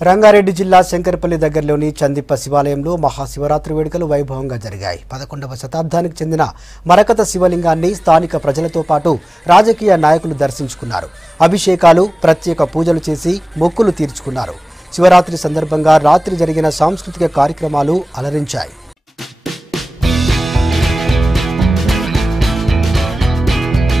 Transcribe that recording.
రంగారెడ్డి జిల్లా శంకరపల్లి దగ్గరలోని చందిప్ప శివాలయంలో మహాశివరాత్రి వేడుకలు వైభవంగా జరిగాయి. పదకొండవ శతాబ్దానికి చెందిన మరకత శివలింగాన్ని స్థానిక ప్రజలతో పాటు రాజకీయ నాయకులు దర్శించుకున్నారు. అభిషేకాలు ప్రత్యేక పూజలు చేసి మొక్కులు తీర్చుకున్నారు. శివరాత్రి సందర్భంగా రాత్రి జరిగిన సాంస్కృతిక కార్యక్రమాలు అలరించాయి.